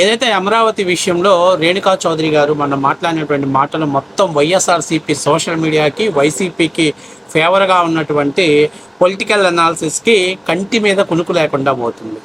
ఏదైతే అమరావతి విషయంలో రేణుకా చౌదరి గారు మనం మాట్లాడినటువంటి మాటలు మొత్తం వైఎస్ఆర్సీపీ సోషల్ మీడియాకి వైసీపీకి ఫేవర్గా ఉన్నటువంటి పొలిటికల్ అనాలిసిస్కి కంటి మీద కునుకు లేకుండా పోతుంది.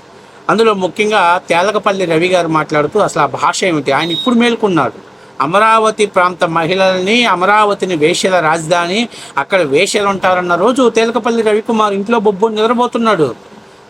అందులో ముఖ్యంగా తేలకపల్లి రవి గారు మాట్లాడుతూ అసలు ఆ భాష ఏమిటి? ఆయన ఇప్పుడు మేల్కొన్నాడు. అమరావతి ప్రాంత మహిళల్ని అమరావతిని వేశ్యల రాజధాని అక్కడ వేశ్యలు ఉంటారన్న రోజు తేలకపల్లి రవికుమార్ ఇంట్లో బొబ్బు నిద్రపోతున్నాడు.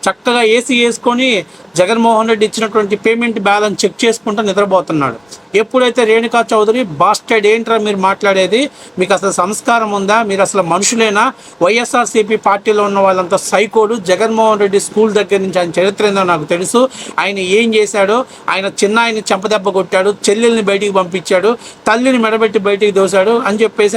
చక్కగా ఏసీ వేసుకొని జగన్మోహన్ రెడ్డి ఇచ్చినటువంటి పేమెంట్ బ్యాలెన్స్ చెక్ చేసుకుంటూ నిద్రపోతున్నాడు. ఎప్పుడైతే రేణుకా చౌదరి బాస్టెడ్ ఏంట్రా మీరు మాట్లాడేది? మీకు అసలు సంస్కారం ఉందా? మీరు అసలు మనుషులేనా? వైఎస్ఆర్సీపీ పార్టీలో ఉన్న వాళ్ళంతా సైకోడు జగన్మోహన్ రెడ్డి స్కూల్ దగ్గర నుంచి ఆయన చరిత్ర ఏందో నాకు తెలుసు. ఆయన ఏం చేశాడో? ఆయన చిన్న చెంపదెబ్బ కొట్టాడు. చెల్లెల్ని బయటికి పంపించాడు. తల్లిని మెడబెట్టి బయటికి దోశాడు. అని చెప్పేసి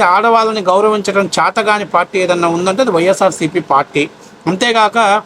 ఆడవాళ్ళని గౌరవించడం చాతగాని పార్టీ ఏదన్నా ఉందంటే అది వైఎస్ఆర్సీపీ పార్టీ. అంతేగాక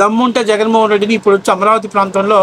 దమ్ముంటే జగన్మోహన్ రెడ్డిని ఇప్పుడు వచ్చి అమరావతి ప్రాంతంలో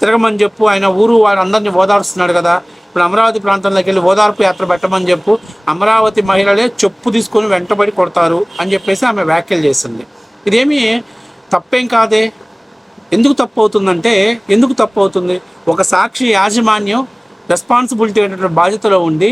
తిరగమని చెప్పు. ఆయన ఊరు వాడు అందరినీ ఓదారుస్తున్నాడు కదా. ఇప్పుడు అమరావతి ప్రాంతంలోకి వెళ్ళి ఓదార్పు యాత్ర పెట్టమని చెప్పు. అమరావతి మహిళలే చెప్పు తీసుకొని వెంటబడి కొడతారు అని చెప్పేసి ఆమె వ్యాఖ్యలు చేసింది. ఇదేమి తప్పేం కాదే? ఎందుకు తప్పు అవుతుందంటే ఎందుకు తప్పు అవుతుంది ఒక సాక్షి యాజమాన్యం రెస్పాన్సిబిలిటీ అనేటువంటి బాధ్యతలో ఉండి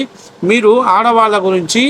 మీరు ఆడవాళ్ళ గురించి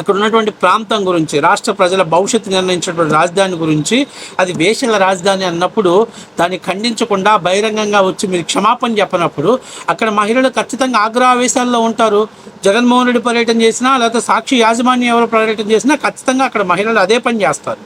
అక్కడ ఉన్నటువంటి ప్రాంతం గురించి రాష్ట్ర ప్రజల భవిష్యత్తు నిర్ణయించినటువంటి రాజధాని గురించి అది వేషల రాజధాని అన్నప్పుడు దాన్ని ఖండించకుండా బహిరంగంగా వచ్చి మీరు క్షమాపణ చెప్పనప్పుడు అక్కడ మహిళలు ఖచ్చితంగా ఆగ్రహావేశాల్లో ఉంటారు. జగన్మోహన్ రెడ్డి పర్యటన చేసినా లేకపోతే సాక్షి యాజమాన్యం ఎవరు పర్యటన చేసినా ఖచ్చితంగా అక్కడ మహిళలు అదే పని చేస్తారు.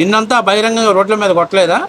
నిన్నంతా బహిరంగంగా రోడ్ల మీద కొట్టలేదా?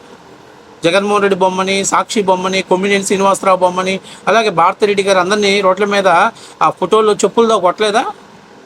జగన్మోహన్ రెడ్డి బొమ్మని సాక్షి బొమ్మని కొమ్మినేని శ్రీనివాసరావు బొమ్మని అలాగే భారతిరెడ్డి గారు అందరినీ రోడ్ల మీద ఆ ఫోటోలు చెప్పులతో కొట్టలేదా?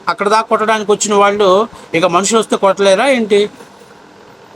అక్కడ దాకా కొట్టడానికి వచ్చిన వాళ్ళు ఇక మనుషులు వస్తే కొట్టలేరా ఏంటి?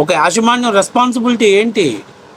ఒక యాజమాన్యం రెస్పాన్సిబిలిటీ ఏంటి?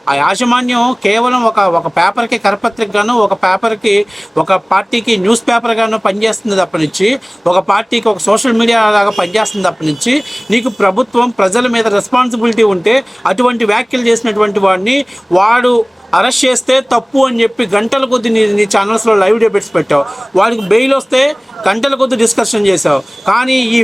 ఆ యాజమాన్యం కేవలం ఒక ఒక పేపర్కి కరపత్రిక గాను ఒక పేపర్కి ఒక పార్టీకి న్యూస్ పేపర్ గాను పనిచేస్తుంది తప్పనిచ్చి ఒక పార్టీకి ఒక సోషల్ మీడియా లాగా పనిచేస్తుంది తప్పనిచ్చి నీకు ప్రభుత్వం ప్రజల మీద రెస్పాన్సిబిలిటీ ఉంటే అటువంటి వ్యాఖ్యలు చేసినటువంటి వాడిని వాడు అరెస్ట్ చేస్తే తప్పు అని చెప్పి గంటల కొద్ది నీ నీ ఛానల్స్లో లైవ్ డిబేట్స్ పెట్టావు. వాడికి బెయిల్ వస్తే గంటల కొద్ది డిస్కషన్ చేసావు కానీ ఈ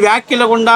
వ్యాఖ్యల గుండా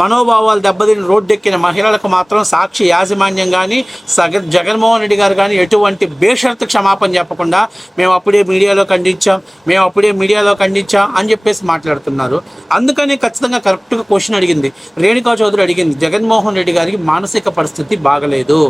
మనోభావాలు దెబ్బతిని రోడ్డెక్కిన మహిళలకు మాత్రం సాక్షి యాజమాన్యం కానీ సగ జగన్మోహన్ రెడ్డి గారు కానీ ఎటువంటి బేషరత్ క్షమాపణ చెప్పకుండా మేము అప్పుడే మీడియాలో ఖండించాం మేము అప్పుడే మీడియాలో ఖండించాం అని చెప్పేసి మాట్లాడుతున్నారు. అందుకని ఖచ్చితంగా కరెక్ట్గా క్వశ్చన్ అడిగింది. రేణుకా చౌదరి అడిగింది జగన్మోహన్ రెడ్డి గారికి మానసిక పరిస్థితి బాగలేదు.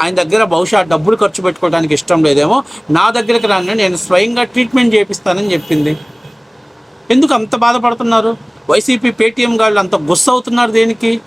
ఆయన దగ్గర బహుశా డబ్బులు ఖర్చు పెట్టుకోవడానికి ఇష్టం లేదేమో. నా దగ్గరికి రాను నేను స్వయంగా ట్రీట్మెంట్ చేపిస్తానని చెప్పింది. ఎందుకు అంత బాధపడుతున్నారు? వైసీపీ పేటీఎం గాళ్ళు అంత గుస్స అవుతున్నారు దేనికి?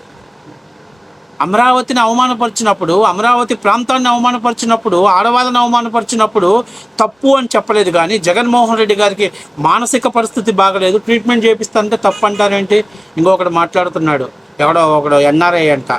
అమరావతిని అవమానపరిచినప్పుడు అమరావతి ప్రాంతాన్ని అవమానపరిచినప్పుడు ఆడవాళ్ళని అవమానపరిచినప్పుడు తప్పు అని చెప్పలేదు కానీ జగన్మోహన్ రెడ్డి గారికి మానసిక పరిస్థితి బాగలేదు. ట్రీట్మెంట్ చేపిస్తానంటే తప్పు అంటారేంటి? ఇంకొకడు మాట్లాడుతున్నాడు. ఎవడో ఒకడు ఎన్ఆర్ఐ అంట.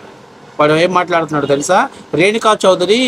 వాడు ఏం మాట్లాడుతున్నాడు తెలుసా? రేణుకా చౌదరి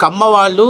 కమ్మ వాళ్ళు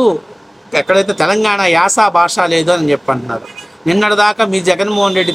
ఎక్కడైతే తెలంగాణ యాస భాష లేదు అని చెప్పి అంటున్నారు నిన్నటిదాకా మీ జగన్మోహన్ రెడ్డి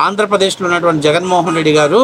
ఆంధ్రప్రదేశ్లో ఉన్నటువంటి జగన్మోహన్ రెడ్డి గారు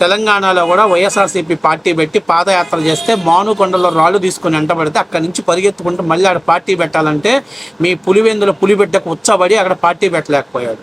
తెలంగాణలో కూడా వైఎస్ఆర్సీపీ పార్టీ పెట్టి పాదయాత్ర చేస్తే మానుకొండలో రాళ్ళు తీసుకొని వెంటబడితే అక్కడి నుంచి పరిగెత్తుకుంటూ మళ్ళీ ఆడ పార్టీ పెట్టాలంటే మీ పులివెందుల పులిబిడ్డకు ఉచ్చబడి అక్కడ పార్టీ పెట్టలేకపోయాడు.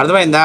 అర్థమైందా?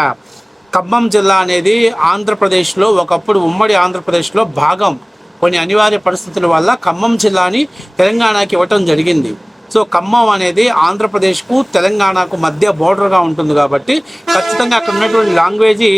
ఖమ్మం జిల్లా అనేది ఆంధ్రప్రదేశ్లో ఒకప్పుడు ఉమ్మడి ఆంధ్రప్రదేశ్లో భాగం. కొన్ని అనివార్య పరిస్థితుల వల్ల ఖమ్మం జిల్లాని తెలంగాణకి ఇవ్వటం జరిగింది. సో ఖమ్మం అనేది ఆంధ్రప్రదేశ్కు తెలంగాణకు మధ్య బోర్డర్గా ఉంటుంది కాబట్టి ఖచ్చితంగా అక్కడ ఉన్నటువంటి లాంగ్వేజీ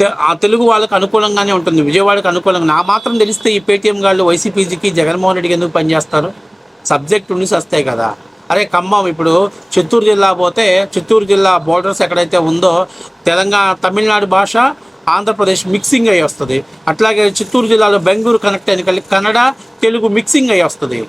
తె- ఆ తెలుగు వాళ్ళకి అనుకూలంగానే ఉంటుంది. విజయవాడకు అనుకూలంగా. నా మాత్రం తెలిస్తే ఈ పేటీఎం గాళ్ళు వైసీపీజీకి జగన్మోహన్ రెడ్డికి ఎందుకు పనిచేస్తారు సబ్జెక్ట్ ఉండి వస్తాయి కదా. అరే ఖమ్మం ఇప్పుడు చిత్తూరు జిల్లా పోతే చిత్తూరు జిల్లా బోర్డర్స్ ఎక్కడైతే ఉందో తెలంగాణ తమిళనాడు భాష ఆంధ్రప్రదేశ్ మిక్సింగ్ అయ్యి వస్తుంది. అట్లాగే చిత్తూరు జిల్లాలో బెంగళూరు కనెక్ట్ అయిన కలిగి కన్నడ తెలుగు మిక్సింగ్ అయ్యి వస్తుంది.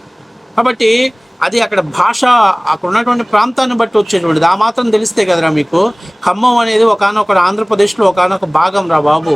కాబట్టి అది అక్కడ భాష అక్కడ ఉన్నటువంటి ప్రాంతాన్ని బట్టి వచ్చేటువంటిది. ఆ మాత్రం తెలిస్తే కదరా మీకు? ఖమ్మం అనేది ఒకనొక ఆంధ్రప్రదేశ్లో ఒకనొక భాగం రా బాబు.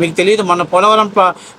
మీకు తెలియదు మన పోలవరం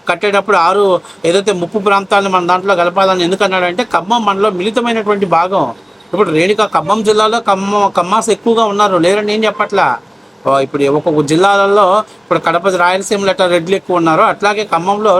కట్టేటప్పుడు ఆరు ఏదైతే ముప్పు ప్రాంతాలను మన దాంట్లో కలపాలని ఎందుకన్నాడంటే ఖమ్మం మనలో మిళితమైనటువంటి భాగం. ఇప్పుడు రేణుక ఖమ్మం జిల్లాలో ఖమ్మం ఖమ్మాస్ ఎక్కువగా ఉన్నారు. లేరని ఏం చెప్పట్లా? ఇప్పుడు ఒక్కొక్క జిల్లాలలో ఇప్పుడు కడప రాయలసీమలో అట్లా రెడ్లు ఎక్కువ ఉన్నారు. అట్లాగే ఖమ్మంలో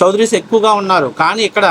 చౌదరీస్ ఎక్కువగా ఉన్నారు. కానీ ఇక్కడ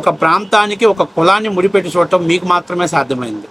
ఒక ప్రాంతానికి ఒక కులాన్ని ముడిపెట్టి చూడటం మీకు మాత్రమే సాధ్యమైంది.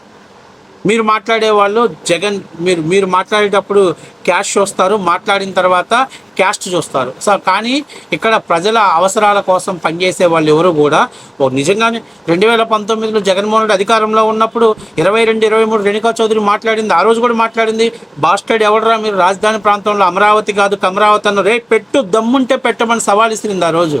మీరు మాట్లాడే వాళ్ళు జగన్ మీరు మీరు మాట్లాడేటప్పుడు క్యాష్ చూస్తారు మాట్లాడిన తర్వాత క్యాస్ట్ చూస్తారు. సో కానీ ఇక్కడ ప్రజల అవసరాల కోసం పనిచేసే వాళ్ళు ఎవరు కూడా ఓ నిజంగానే రెండు వేల పంతొమ్మిదిలో జగన్మోహన్ రెడ్డి అధికారంలో ఉన్నప్పుడు ఇరవై రెండు ఇరవై మూడు రేణుకా చౌదరి మాట్లాడింది ఆ రోజు కూడా మాట్లాడింది బాస్టర్డ్ ఎవడరా మీరు? రాజధాని ప్రాంతంలో అమరావతి కాదు కమరావతి అన్న రేపు పెట్టు దమ్ముంటే పెట్టమని సవాల్ ఇస్తుంది ఆ రోజు.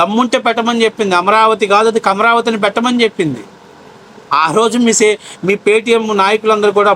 దమ్ముంటే పెట్టమని చెప్పింది అమరావతి కాదు అది కమరావతిని పెట్టమని చెప్పింది. ఆ రోజు మీ సే మీ పేటీఎం నాయకులందరూ కూడా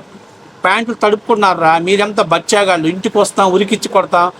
ప్యాంట్లు తడుపుకున్నారా? మీరెంత బచ్చాగాళ్ళు? ఇంటికి వస్తాం ఉరికిచ్చి కొడతాం.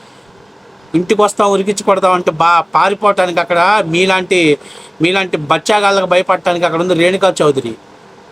ఇంటికి వస్తాం ఉరికిచ్చి కొడతాం అంటే బా పారిపోవటానికి అక్కడ మీలాంటి మీలాంటి బచ్చాగాళ్ళకు భయపడటానికి అక్కడ ఉంది రేణుకా చౌదరి.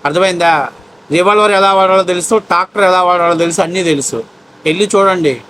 అర్థమైందా? రివాల్వర్ ఎలా వాడాలో తెలుసు ట్రాక్టర్ ఎలా వాడాలో తెలుసు అన్నీ తెలుసు. వెళ్ళి చూడండి.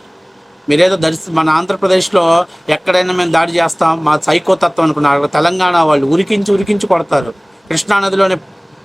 మీరేదో దర్శ మన ఆంధ్రప్రదేశ్లో ఎక్కడైనా మేము దాడి చేస్తాం మా సైకో తత్వం అనుకున్నారు. తెలంగాణ వాళ్ళు ఉరికించి ఉరికించి కొడతారు. కృష్ణానదిలోనే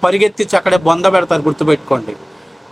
పరిగెత్తించి అక్కడే బొంద పెడతారు గుర్తుపెట్టుకోండి.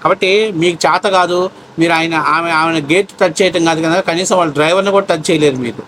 కాబట్టి మీకు చేత కాదు మీరు ఆయన ఆమె ఆమె గేట్ టచ్ చేయటం కాదు కదా కనీసం వాళ్ళ డ్రైవర్ని కూడా టచ్ చేయలేరు మీరు.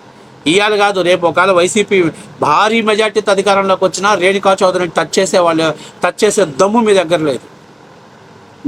ఇవాళ కాదు రేపు ఒకవేళ వైసీపీ భారీ మెజార్టీతో అధికారంలోకి వచ్చినా రేణుకా చౌదరిని టచ్ చేసే వాళ్ళు టచ్ చేసే దమ్ము మీ దగ్గర లేదు.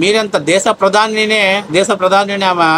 మీరెంత దేశ ప్రధానినే దేశ ప్రధానిని ఆమె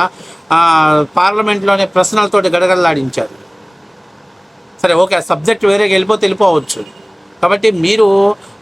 పార్లమెంట్లోనే ప్రశ్నలతోటి గడగడలాడించారు. సరే ఓకే సబ్జెక్ట్ వేరేగా వెళ్ళిపోతే వెళ్ళిపోవచ్చు. కాబట్టి మీరు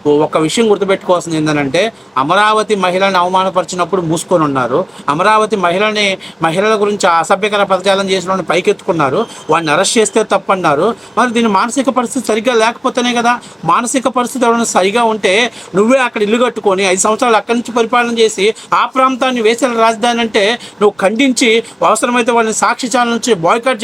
ఒక విషయం గుర్తుపెట్టుకోవాల్సింది ఏంటంటే అమరావతి మహిళని అవమానపరిచినప్పుడు మూసుకొని ఉన్నారు. అమరావతి మహిళని మహిళల గురించి అసభ్యకర పదజాలం చేసిన పైకెత్తుకున్నారు. వాడిని అరెస్ట్ చేస్తే తప్పన్నారు. మరి దీని మానసిక పరిస్థితి సరిగ్గా లేకపోతేనే కదా? మానసిక పరిస్థితి ఎవరైనా సరిగా ఉంటే నువ్వే అక్కడ ఇల్లు కట్టుకొని ఐదు సంవత్సరాలు అక్కడి నుంచి పరిపాలన చేసి ఆ ప్రాంతాన్ని వేసిన రాజధాని అంటే నువ్వు ఖండించి అవసరమైతే వాళ్ళని సాక్షి ఛానల్ నుంచి బాయ్కాట్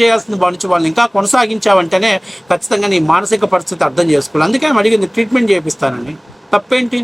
చేయాల్సింది భావించి నుంచి వాళ్ళని ఇంకా కొనసాగించావంటేనే ఖచ్చితంగా నీ మానసిక పరిస్థితి అర్థం చేసుకోవాలి. అందుకే అడిగింది ట్రీట్మెంట్ చేపిస్తానని. తప్పేంటి?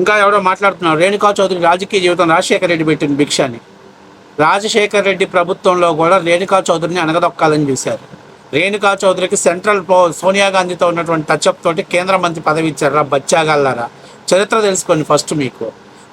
ఇంకా ఎవరో మాట్లాడుతున్నారు. రేణుకా చౌదరి రాజకీయ జీవితం రాజశేఖర రెడ్డి పెట్టిన భిక్షాని. రాజశేఖర రెడ్డి ప్రభుత్వంలో కూడా రేణుకా చౌదరిని అనగదొక్కాలని చూశారు. రేణుకా చౌదరికి సెంట్రల్ పో సోనియా గాంధీతో ఉన్నటువంటి టచ్అప్ తోటి కేంద్ర మంత్రి పదవి ఇచ్చారా? బచ్చాగల్లారా చరిత్ర తెలుసుకోండి ఫస్ట్ మీకు.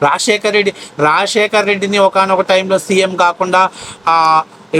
రాజశేఖర రెడ్డి రాజశేఖర రెడ్డిని ఒకనొక టైంలో సీఎం కాకుండా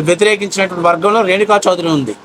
వ్యతిరేకించినటువంటి వర్గంలో రేణుకా చౌదరి ఉంది.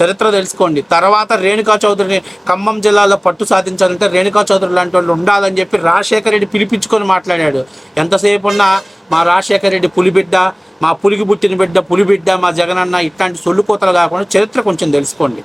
చరిత్ర తెలుసుకోండి. తర్వాత రేణుకా చౌదరిని ఖమ్మం జిల్లాలో పట్టు సాధించాలంటే రేణుకా చౌదరి లాంటి వాళ్ళు ఉండాలని చెప్పి రాజశేఖర రెడ్డి పిలిపించుకొని మాట్లాడాడు. ఎంతసేపు ఉన్నా మా రాజశేఖర రెడ్డి పులిబిడ్డ మా పులికి పుట్టిన బిడ్డ పులిబిడ్డ మా జగనన్న ఇట్లాంటి సొల్లుకోతలు కాకుండా చరిత్ర కొంచెం తెలుసుకోండి.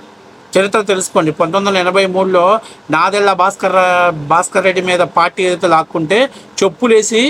చరిత్ర తెలుసుకోండి. పంతొమ్మిది వందల ఎనభై మూడులో నాదెళ్ళ భాస్కర్ భాస్కర్ రెడ్డి మీద పార్టీ ఏదైతే లాక్కుంటే చెప్పులేసి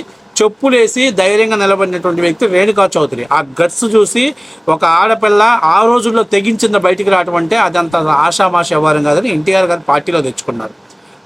చెప్పులేసి ధైర్యంగా నిలబడినటువంటి వ్యక్తి రేణుకా చౌదరి. ఆ గట్స్ చూసి ఒక ఆడపిల్ల ఆ రోజుల్లో తెగించింది బయటికి రావటం అంటే అదంత ఆషామాష వ్యవహారం కాదని ఎన్టీఆర్ గారు పార్టీలో తెచ్చుకున్నారు.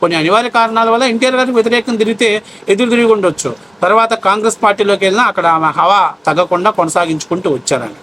కొన్ని అనివార్య కారణాల వల్ల ఎన్టీఆర్ గారికి వ్యతిరేకం తిరిగితే ఎదురు తిరిగి ఉండొచ్చు. తర్వాత కాంగ్రెస్ పార్టీలోకి వెళ్ళినా అక్కడ ఆమె హవా తగ్గకుండా కొనసాగించుకుంటూ వచ్చారని.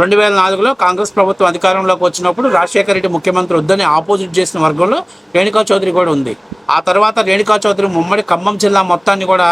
రెండు వేల నాలుగులో కాంగ్రెస్ ప్రభుత్వం అధికారంలోకి వచ్చినప్పుడు రాజశేఖర రెడ్డి ముఖ్యమంత్రి వద్దని ఆపోజిట్ చేసిన వర్గంలో రేణుకా చౌదరి కూడా ఉంది. ఆ తర్వాత రేణుకా చౌదరి ముమ్మడి ఖమ్మం జిల్లా మొత్తాన్ని కూడా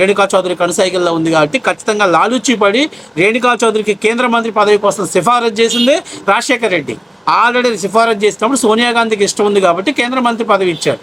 రేణుకా చౌదరి కనుసైకిల్లో ఉంది కాబట్టి ఖచ్చితంగా లాలూచి పడి రేణుకా చౌదరికి కేంద్ర మంత్రి పదవి కోసం సిఫారసు చేసింది రాజశేఖర రెడ్డి. ఆల్రెడీ సిఫారసు చేసినప్పుడు సోనియా గాంధీకి ఇష్టం ఉంది కాబట్టి కేంద్ర మంత్రి పదవి ఇచ్చారు.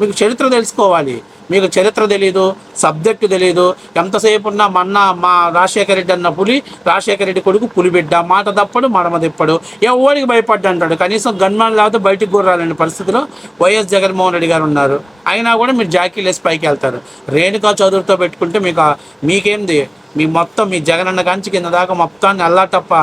మీకు చరిత్ర తెలుసుకోవాలి. మీకు చరిత్ర తెలియదు సబ్జెక్టు తెలియదు ఎంతసేపు ఉన్న మన్న మా రాజశేఖర రెడ్డి అన్న పులి రాజశేఖర రెడ్డి కొడుకు పులి బిడ్డ మాట తప్పడు మడమ తిప్పడు. ఎవరికి భయపడ్డా అంటాడు. కనీసం గన్మాన్ లేకపోతే బయటికి గుర్రాలని పరిస్థితిలో వైఎస్ జగన్మోహన్ రెడ్డి గారు ఉన్నారు. అయినా కూడా మీరు జాకీ లేసి పైకి వెళ్తారు. రేణుకా చదువుతో పెట్టుకుంటే మీకు మీకేంది? మీ మొత్తం మీ జగనన్న కంచి కింద దాకా మొత్తాన్ని అల్లాటప్ప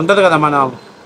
ఉంటుంది కదా మన.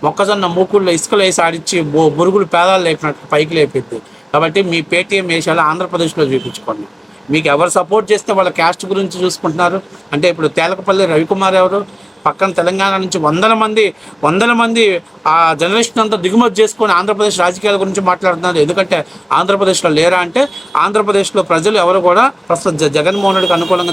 మొక్కజొన్న మూకుళ్ళు ఇసుకలు వేసి ఆడిచ్చి బొ బురుగులు పేదాలు లేపినట్టు పైకి లేపిద్ది. కాబట్టి మీ పేటీఎం వేషాలు ఆంధ్రప్రదేశ్లో చూపించుకోండి. మీకు ఎవరు సపోర్ట్ చేస్తే వాళ్ళ క్యాస్ట్ గురించి చూసుకుంటున్నారు. అంటే ఇప్పుడు తేలకపల్లి రవికుమార్ ఎవరు? పక్కన తెలంగాణ నుంచి వందల మంది వందల మంది ఆ జర్నలిస్ట్ అంతా దిగుమతి చేసుకొని ఆంధ్రప్రదేశ్ రాజకీయాల గురించి మాట్లాడుతున్నారు. ఎందుకంటే ఆంధ్రప్రదేశ్లో లేరా అంటే ఆంధ్రప్రదేశ్లో ప్రజలు ఎవరు కూడా ప్రస్తుతం జ- జగన్మోహన్ రెడ్డికి అనుకూలంగా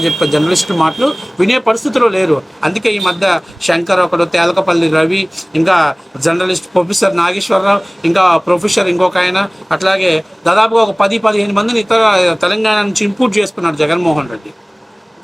చెప్పే జర్నలిస్టు మాటలు వినే పరిస్థితిలో లేరు. అందుకే ఈ మధ్య శంకర్ ఒకడు తేలకపల్లి రవి ఇంకా జర్నలిస్ట్ ప్రొఫెసర్ నాగేశ్వరరావు ఇంకా ప్రొఫెసర్ ఇంకొక ఆయన అట్లాగే దాదాపుగా ఒక పది పదిహేను మందిని ఇతర తెలంగాణ నుంచి ఇంపూర్ట్ చేసుకున్నాడు జగన్మోహన్ రెడ్డి.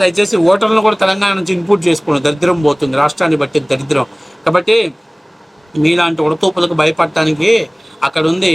దయచేసి ఓటర్లను కూడా తెలంగాణ నుంచి ఇన్పుట్ చేసుకోండి. దరిద్రం పోతుంది. రాష్ట్రాన్ని బట్టి దరిద్రం. కాబట్టి మీలాంటి ఉడతూపులకు భయపడటానికి అక్కడ ఉంది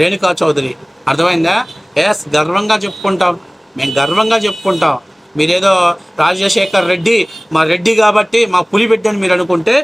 రేణుకా చౌదరి. అర్థమైందా? ఎస్ గర్వంగా చెప్పుకుంటాం. మేము గర్వంగా చెప్పుకుంటాం. మీరేదో రాజశేఖర్ రెడ్డి మా రెడ్డి కాబట్టి మా పులి బిడ్డని మీరు అనుకుంటే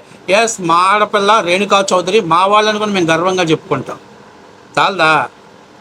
ఎస్ మా ఆడపిల్ల రేణుకా చౌదరి మా వాళ్ళని కూడా మేము గర్వంగా చెప్పుకుంటాం. చాలదా?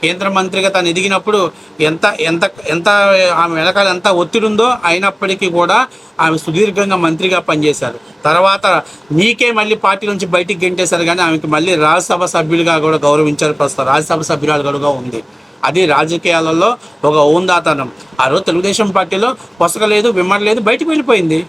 కేంద్ర మంత్రిగా తను ఎదిగినప్పుడు ఎంత ఎంత ఎంత ఆమె వెనకాల ఎంత ఒత్తిడి ఉందో అయినప్పటికీ కూడా ఆమె సుదీర్ఘంగా మంత్రిగా పనిచేశారు. తర్వాత నీకే మళ్ళీ పార్టీ నుంచి బయటికి గెంటేశారు కానీ ఆమెకి మళ్ళీ రాజ్యసభ సభ్యులుగా కూడా గౌరవించారు ప్రస్తుతం. రాజ్యసభ సభ్యురాలు కూడా ఉంది. అది రాజకీయాలలో ఒక ఓందాతనం ఆ రోజు తెలుగుదేశం పార్టీలో పొసగలేదు విమ్మడలేదు బయటికి వెళ్ళిపోయింది.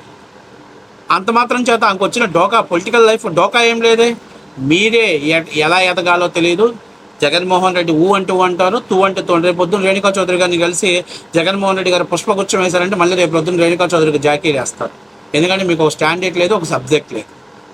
అంత మాత్రం చేత ఆమెకు వచ్చిన డోకా పొలిటికల్ లైఫ్ డోకా ఏం లేదే. మీరే ఎ- ఎలా ఎదగాలో తెలియదు జగన్మోహన్ రెడ్డి ఊ అంటూ అంటారు తూ అంటే తూ. రేపు పొద్దున్న రేణుకా చౌదరి గారిని కలిసి జగన్మోహన్ రెడ్డి గారు పుష్పగుచ్చం వేశారంటే మళ్ళీ రేపు పొద్దున్న రేణుకా చౌదరికి జాకీ వేస్తారు. ఎందుకంటే మీకు ఒక స్టాండర్డ్ లేదు ఒక సబ్జెక్ట్ లేదు.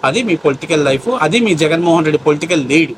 అది మీ పొలిటికల్ లైఫ్ అది మీ జగన్మోహన్ రెడ్డి పొలిటికల్ లీడ్.